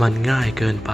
มันง่ายเกินไป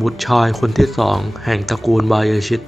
บุตรชายคนที่สองแห่งตระกูลบายชิต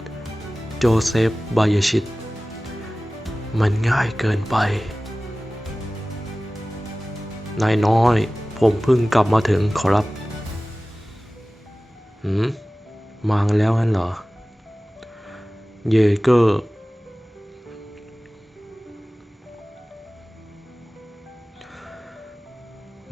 โจเซฟบายชิต มันง่ายเกินไป นายน้อย ผมเพิ่งกลับมาถึงขอรับหืมมาแล้วงั้นเหรอ เยเกอร์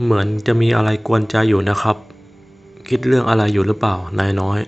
เหมือนจะมีอะไรกวนใจอยู่นะครับ คิดเรื่องอะไรอยู่หรือเปล่านายน้อย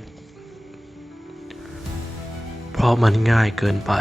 เพราะมันง่ายเกินไป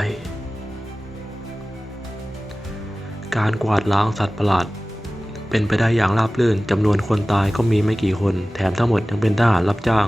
การกวาดล้างสัตว์ประหลาด เป็นไปได้อย่างราบรื่นจำนวนคนตายก็มีไม่กี่คน แถมทั้งหมดยังเป็นทหารรับจ้าง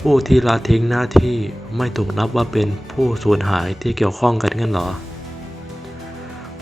ผู้ที่ละทิ้งหน้าที่ไม่ถูกนับว่าเป็นผู้สูญหายที่เกี่ยวข้องกันงั้นหรอ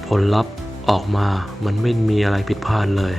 ผลลัพธ์ ออกมามันไม่มีอะไรผิดพลาดเลย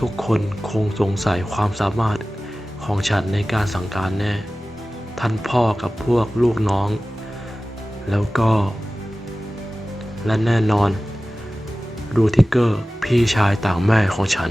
ทุกคนคงสงสัยความสามารถของฉันในการสั่งการแน่ ท่านพ่อกับพวกลูกน้อง แล้วก็ และแน่นอน รูทิกเกอร์พี่ชายต่างแม่ของฉัน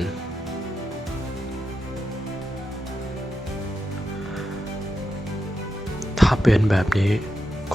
ถ้าเป็นแบบนี้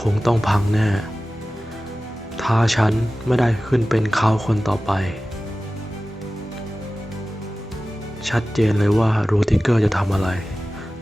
คงต้องพังแน่ ถ้าฉันไม่ได้ขึ้นเป็นเขาคนต่อไป ชัดเจนเลยว่ารูทิเกอร์จะทำอะไร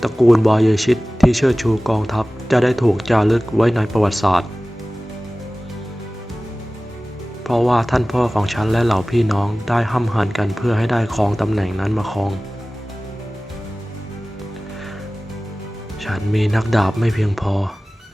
ตระกูลบอยเยชิตที่เชิดชูกองทัพจะได้ถูกจารึกไว้ในประวัติศาสตร์ เพราะว่าท่านพ่อของฉันและเหล่าพี่น้องได้ห้ำหันกันเพื่อให้ได้ครองตำแหน่งนั้นมาครอง ฉันมีนักดาบไม่เพียงพอ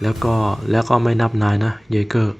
แล้วก็แล้วก็ไม่นับนายนะ เยเกอร์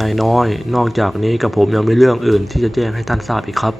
นายน้อย นอกจากนี้กับผมยังมีเรื่องอื่นที่จะแจ้งให้ท่านทราบอีกครับ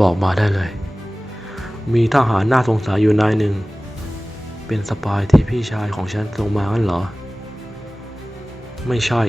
บอกมาได้เลย มีทหารน่าสงสัยอยู่นายหนึ่ง เป็นสปายที่พี่ชายของฉันส่งมางั้นเหรอ ไม่ใช่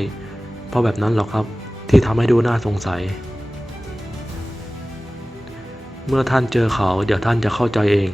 เพราะแบบนั้นหรอกครับ ที่ทำให้ดูน่าสงสัย เมื่อท่านเจอเขา เดี๋ยวท่านจะเข้าใจเอง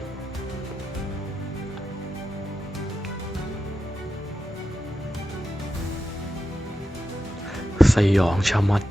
สยองชะมัด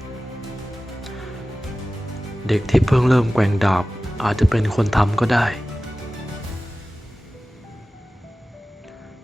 เด็กที่เพิ่งเริ่มแกว่งดาบอาจจะเป็นคนทำก็ได้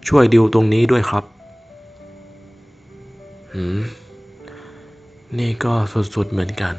ช่วยดิวตรงนี้ด้วยครับหืมนี่ก็สุดๆเหมือนกัน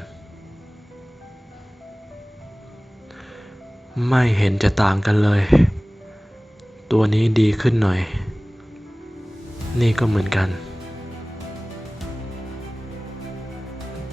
ไม่เห็นจะต่างกันเลย ตัวนี้ดีขึ้นหน่อย นี่ก็เหมือนกัน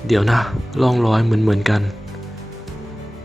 เดี๋ยวนะร่องรอยเหมือนเหมือนๆกัน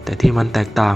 แต่ที่มันแตกต่าง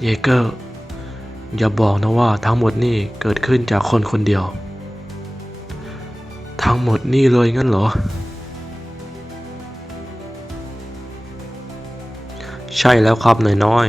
เยเกอร์ อย่าบอกนะว่าทั้งหมดนี่เกิดขึ้นจากคนคนเดียว ทั้งหมดนี่เลยงั้นเหรอ ใช่แล้วครับนายน้อย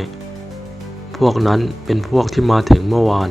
พวกนั้นเป็นพวกที่มาถึงเมื่อวาน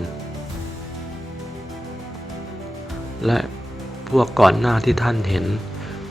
และพวกก่อนหน้าที่ท่านเห็น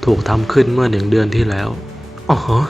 ถูกทำขึ้นเมื่อหนึ่งเดือนที่แล้ว อ๋อฮะ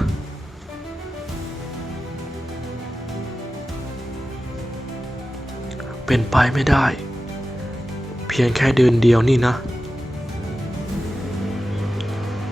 เป็นไปไม่ได้ เพียงแค่เดือนเดียวนี่นะ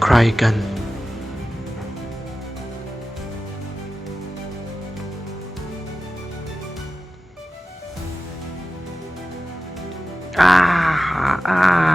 ใครกัน อ่า อ่าอ่า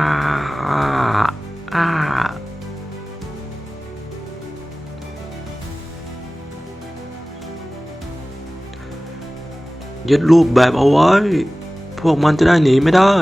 ยึดรูปแบบเอาไว้ พวกมันจะได้หนีไม่ได้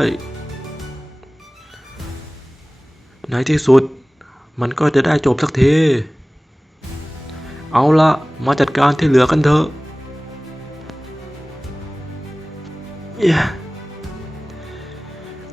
ในที่สุด มันก็จะได้จบสักที เอาละมาจัดการที่เหลือกันเถอะเย้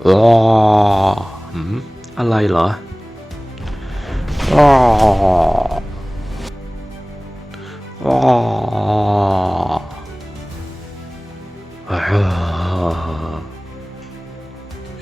อ๋ออะไรเหรออ๋ออ๋อ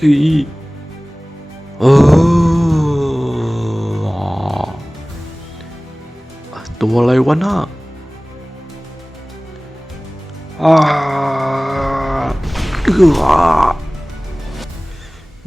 ยเออตัวอะไรวะน่ะอาเออ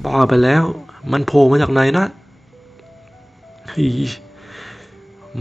บ้าไปแล้ว มันโผล่มาจากไหนนะฮี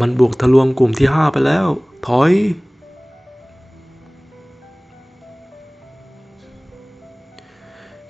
มันบุกทะลวงกลุ่มที่ห้าไปแล้ว ถอย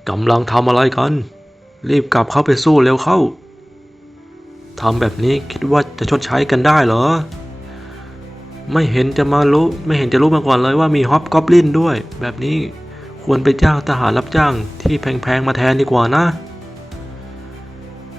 กำลังทำอะไรกัน รีบกลับเข้าไปสู้เร็วเข้าทำแบบนี้คิดว่าจะชดใช้กันได้เหรอ ไม่เห็นจะมารู้ไม่เห็นจะรู้มาก่อนเลยว่ามีฮอปกอบลินด้วย แบบนี้ควรไปจ้างทหารรับจ้างที่แพงๆมาแทนดีกว่านะ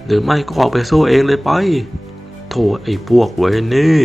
หรือไม่ก็ออกไปสู้เองเลยไป โถไอ้พวกเวยนี่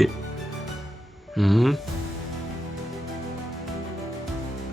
หืม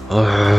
เอ้อ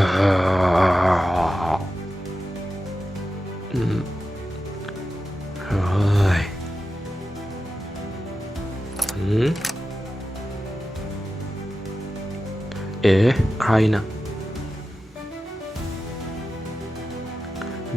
อ๋ใครนะ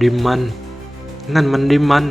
ดิมมัน นั่นมันดิมมัน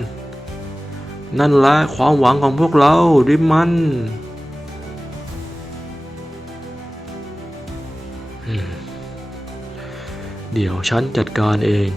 นั่นแหละความหวังของพวกเราดิมมันเดี๋ยวฉันจัดการเอง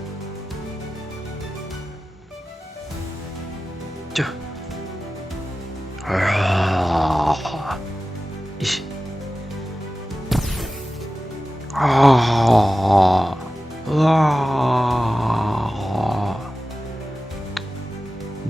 โ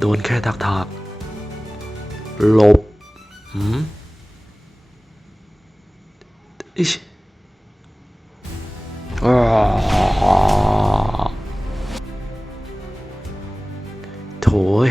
ดนแค่ทักทากหลบหืมอิชอ่าโถย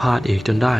พลาดอีกจนได้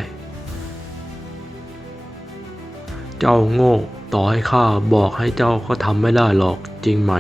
เจ้าโง่ ต่อให้ข้าบอกให้เจ้าก็ทำไม่ได้หรอกจริงไหม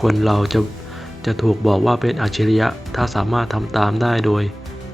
คนเราจะจะถูกบอกว่าเป็นอัจฉริยะถ้าสามารถทำตามได้โดย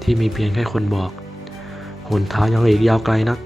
ที่มีเพียงแค่คนบอก หนทางยังอีกยาวไกลนัก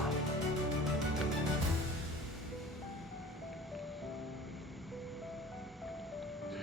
อ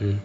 อืม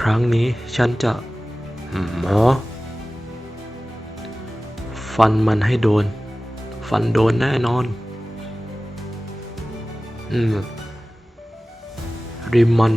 ครั้งนี้ฉันจะหมอฟันมันให้โดน ฟันโดนแน่นอน ริมมัน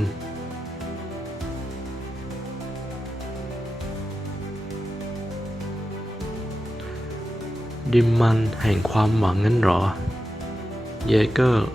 ดิมมันแห่งความหวังงั้นเหรอ เยเกอร์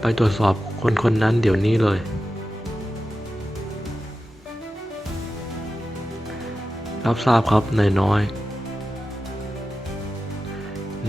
ไปตรวจสอบคนคนนั้นเดี๋ยวนี้เลย รับทราบครับนายน้อย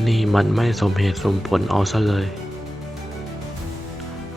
นี่มันไม่สมเหตุสมผลเอาซะเลย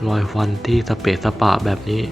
รอยฟันที่สเปะสปะแบบนี้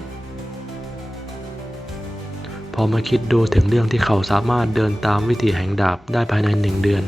พอมาคิดดูถึงเรื่องที่เขาสามารถเดินตามวิถีแห่งดาบได้ภายในหนึ่งเดือน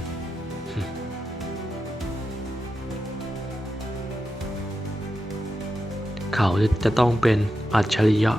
เขาจะต้องเป็นอัจฉริยะ